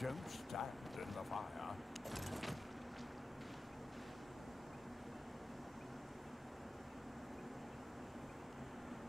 Don't stand in the fire.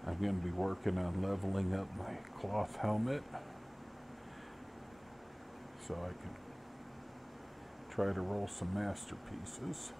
I'm going to be working on leveling up my cloth helmet so I can try to roll some masterpieces.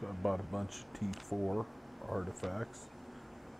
So I bought a bunch of T4 artifacts,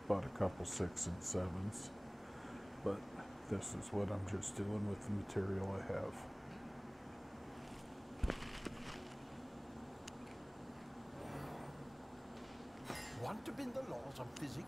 bought a couple six and sevens, but this is what I'm just doing with the material I have. Want to bend the laws of physics?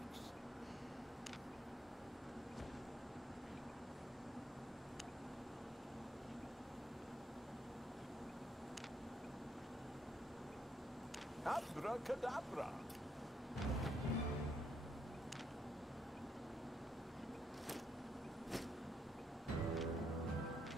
Abracadabra.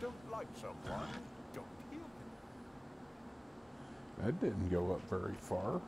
Don't like someone, don't heal him. That didn't go up very far.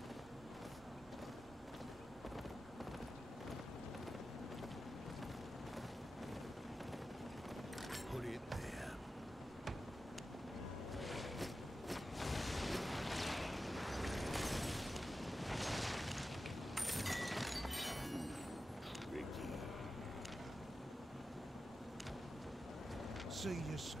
See you soon.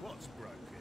What's broken?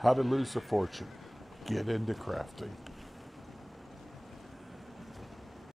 How to lose a fortune. Get into crafting.